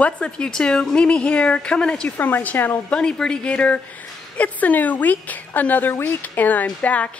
What's up YouTube? Mimi here, coming at you from my channel, Bunny Birdy Gator. It's the new week, another week, and I'm back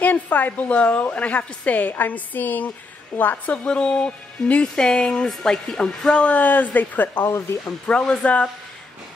in Five Below, and I have to say, I'm seeing lots of little new things, like the umbrellas. They put all of the umbrellas up.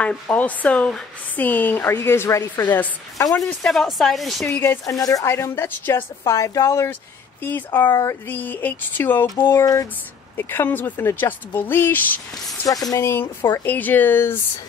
I'm also seeing, are you guys ready for this? I wanted to step outside and show you guys another item that's just $5. These are the H2O boards. It comes with an adjustable leash. It's recommending for ages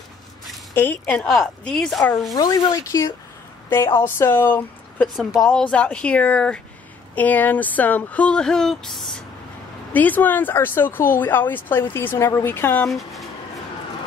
8 and up. These are really, really cute. They also put some balls out here and some hula hoops. These ones are so cool. We always play with these whenever we come.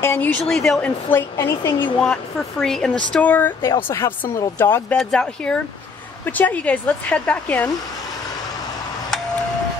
And usually they'll inflate anything you want for free in the store. They also have some little dog beds out here. But yeah, you guys, let's head back in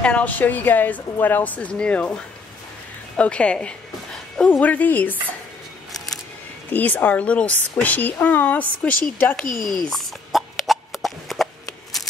and I'll show you guys what else is new. Okay. Oh, what are these? These are little squishy, ah, squishy duckies.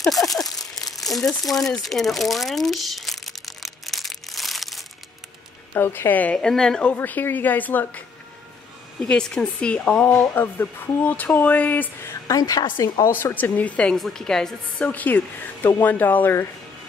and this one is in orange. Okay, and then over here, you guys look. You guys can see all of the pool toys. I'm passing all sorts of new things. Look, you guys, it's so cute. The $1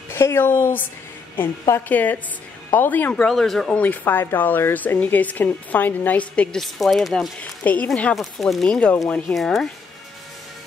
pails and buckets. All the umbrellas are only $5 and you guys can find a nice big display of them. They even have a flamingo one here.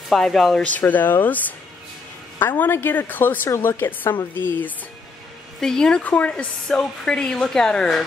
$5 for those. I want to get a closer look at some of these. The unicorn is so pretty. Look at her.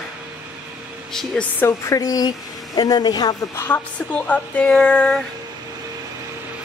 She is so pretty. And then they have the popsicle up there.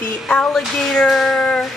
The alligator.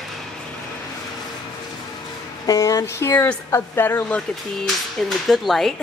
And here's a better look at these in the good light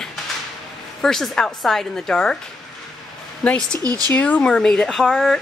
versus outside in the dark. Nice to eat you, mermaid at heart,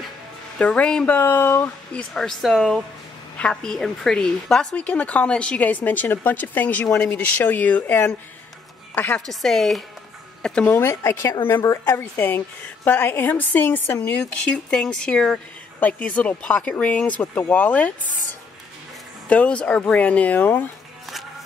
the rainbow. These are so happy and pretty. Last week in the comments, you guys mentioned a bunch of things you wanted me to show you, and I have to say, at the moment, I can't remember everything, but I am seeing some new cute things here, like these little pocket rings with the wallets. Those are brand new.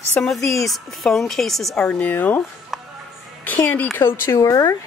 Some of these phone cases are new. Candy Couture.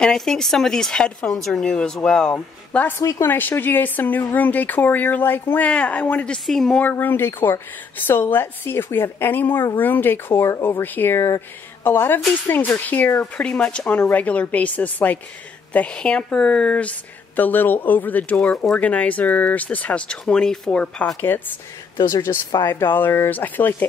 And I think some of these headphones are new as well. Last week when I showed you guys some new room decor, you're like, wah, I wanted to see more room decor. So let's see if we have any more room decor over here. A lot of these things are here pretty much on a regular basis, like the hampers, the little over-the-door organizers. This has 24 pockets. Those are just $5. I feel like they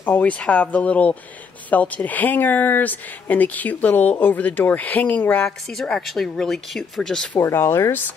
always have the little felted hangers and the cute little over-the-door hanging racks. These are actually really cute for just $4.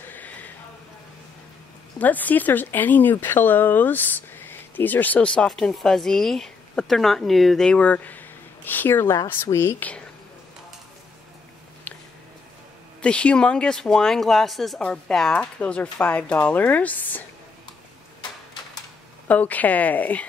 Let's see if there's any new pillows. These are so soft and fuzzy, but they're not new. They were here last week. The humongous wine glasses are back. Those are $5. Okay.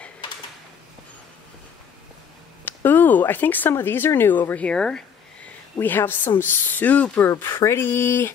Ooh, I think some of these are new over here. We have some super pretty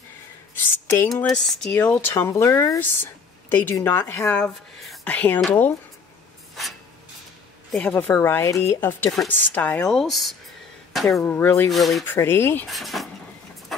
stainless steel tumblers. They do not have a handle. They have a variety of different styles. They're really, really pretty.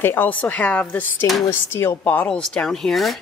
They also have the stainless steel bottles down here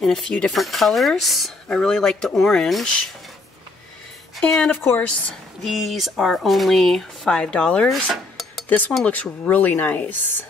in a few different colors. I really like the orange. And of course, these are only $5. This one looks really nice.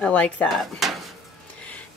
I like that.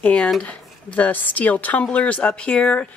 And the steel tumblers up here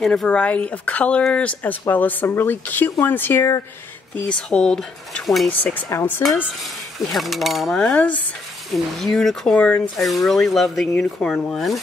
in a variety of colors, as well as some really cute ones here. These hold 26 ounces. We have llamas, and unicorns. I really love the unicorn one.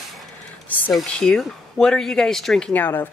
So cute. What are you guys drinking out of?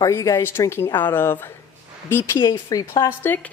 Are you guys drinking out of BPA-free plastic?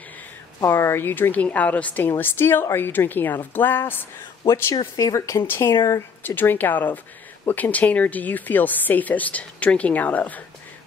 Are you drinking out of stainless steel? Are you drinking out of glass? What's your favorite container to drink out of? What container do you feel safest drinking out of?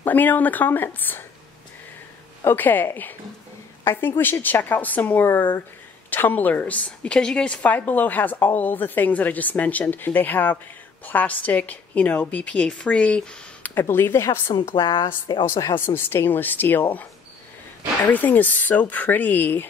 Let me know in the comments. Okay, I think we should check out some more tumblers because you guys Five Below has all the things that I just mentioned. They have plastic, you know, BPA free. I believe they have some glass. They also have some stainless steel. Everything is so pretty.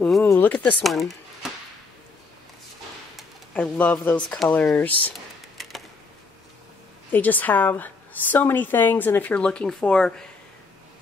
Ooh, look at this one. I love those colors. They just have so many things, and if you're looking for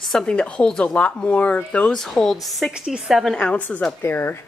something that holds a lot more, those hold 67 ounces up there.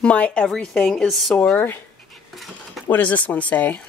My everything is sore. What does this one say?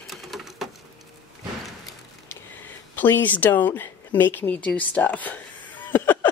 Please don't make me do stuff.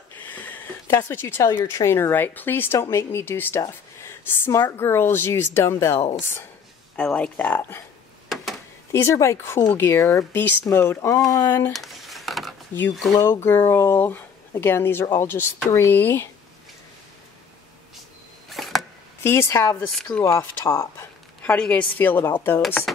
That's what you tell your trainer, right? Please don't make me do stuff. Smart girls use dumbbells. I like that. These are by Cool Gear. Beast Mode On. You Glow Girl. Again, these are all just three. These have the screw off top. How do you guys feel about those?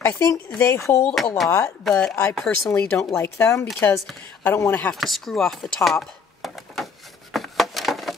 I think they hold a lot, but I personally don't like them because I don't want to have to screw off the top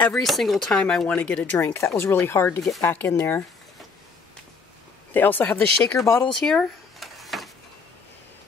every single time I want to get a drink. That was really hard to get back in there. They also have the shaker bottles here.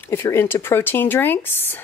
If you're into protein drinks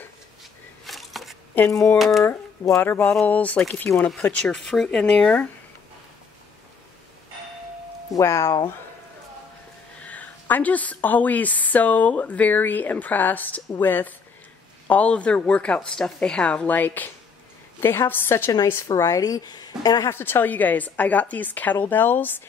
and more water bottles, like if you want to put your fruit in there. Wow. I'm just always so very impressed with all of their workout stuff they have. Like, they have such a nice variety. And I have to tell you guys, I got these kettlebells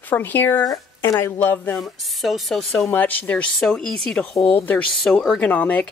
from here and I love them so, so, so much. They're so easy to hold. They're so ergonomic.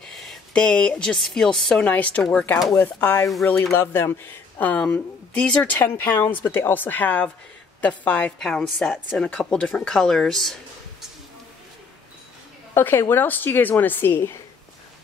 They just feel so nice to work out with. I really love them. Um, these are 10 pounds, but they also have the five pound sets in a couple different colors. Okay, what else do you guys want to see?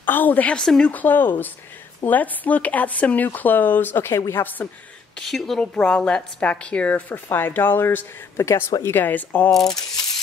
Oh, they have some new clothes. Let's look at some new clothes. Okay, we have some cute little bralettes back here for $5. But guess what, you guys? All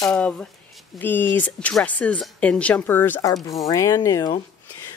of these dresses and jumpers are brand new.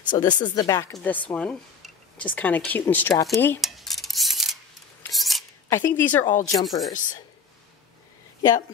So this is the back of this one. Just kind of cute and strappy. I think these are all jumpers. Yep,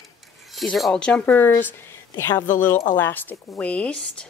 these are all jumpers. They have the little elastic waist.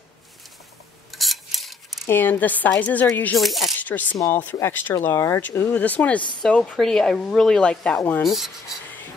And the sizes are usually extra small through extra large. Ooh, this one is so pretty. I really like that one.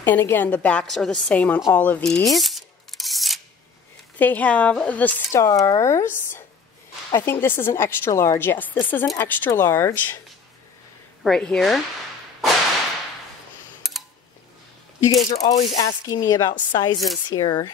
And again, the backs are the same on all of these. They have the stars. I think this is an extra large. Yes, this is an extra large right here. You guys are always asking me about sizes here.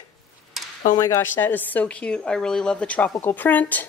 Oh my gosh, that is so cute. I really love the tropical print.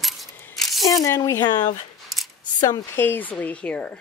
And then we have some paisley here.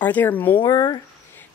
Are there more?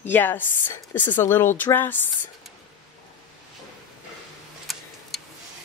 Yes, this is a little dress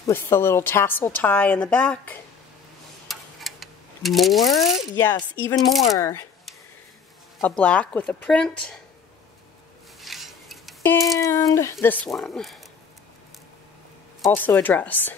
with the little tassel tie in the back. More? Yes, even more. A black with a print. And this one. Also a dress.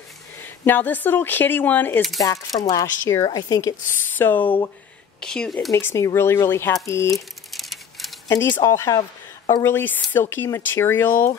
Now this little kitty one is back from last year. I think it's so cute. It makes me really, really happy. And these all have a really silky material.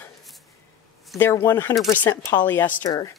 They're 100% polyester.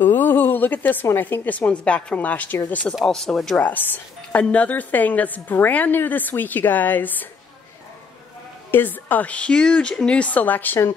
Ooh, look at this one. I think this one's back from last year. This is also a dress. Another thing that's brand new this week, you guys, is a huge new selection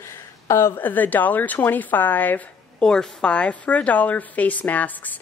of the $1.25 or 5 for a dollar face masks.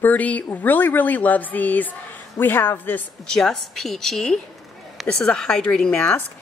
Birdie really, really loves these. We have this Just Peachy. This is a hydrating mask.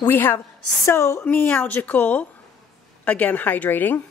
We have So Meowgical, again hydrating.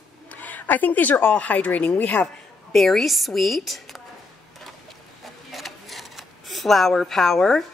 I think these are all hydrating. We have Berry Sweet, Flower Power,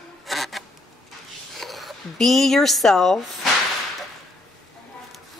be Yourself.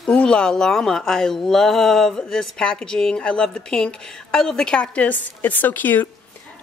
Ooh La Llama. I love this packaging. I love the pink. I love the cactus. It's so cute.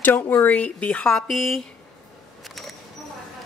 Don't worry. Be hoppy.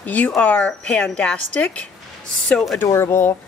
You are pandastic. So adorable.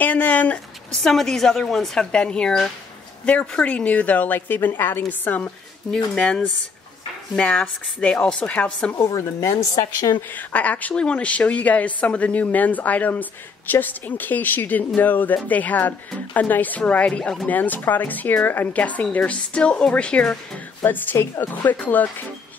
And then some of these other ones have been here. They're pretty new though. Like they've been adding some new men's masks. They also have some over the men's section. I actually want to show you guys some of the new men's items just in case you didn't know that they had a nice variety of men's products here. I'm guessing they're still over here. Let's take a quick look.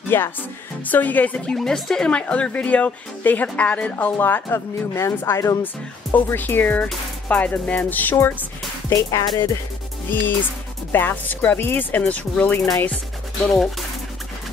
Yes. So you guys, if you missed it in my other video, they have added a lot of new men's items over here by the men's shorts. They added these bath scrubbies and this really nice little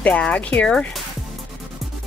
bag here.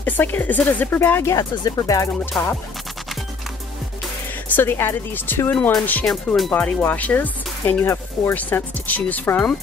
It's like, a, is it a zipper bag? Yeah, it's a zipper bag on the top. So they added these two-in-one shampoo and body washes, and you have four scents to choose from.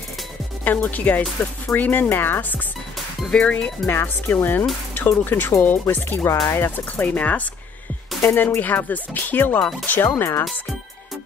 And look, you guys, the Freeman masks, very masculine, total control whiskey rye. That's a clay mask. And then we have this peel off gel mask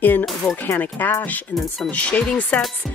in volcanic ash, and then some shaving sets,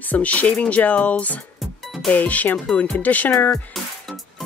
some shaving gels, a shampoo and conditioner,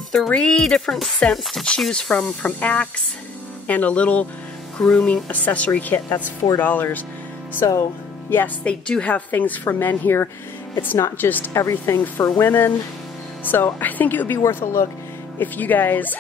three different scents to choose from from Axe, and a little grooming accessory kit. That's $4. So yes, they do have things for men here. It's not just everything for women. So I think it would be worth a look if you guys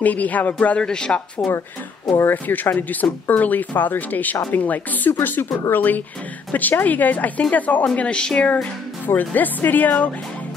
maybe have a brother to shop for or if you're trying to do some early Father's Day shopping like super, super early. But yeah, you guys, I think that's all I'm gonna share for this video.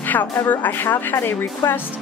However, I have had a request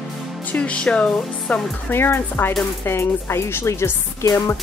to show some clearance item things. I usually just skim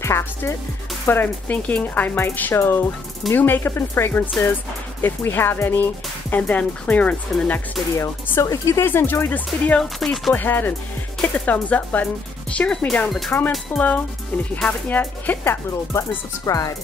past it, but I'm thinking I might show new makeup and fragrances if we have any, and then clearance in the next video. So if you guys enjoyed this video, please go ahead and hit the thumbs up button, share with me down in the comments below, and if you haven't yet, hit that little button to subscribe.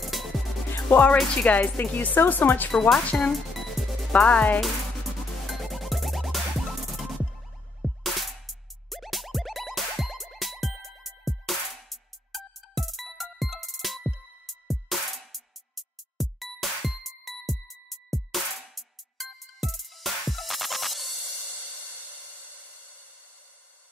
Well, all right, you guys, thank you so, so much for watching. Bye.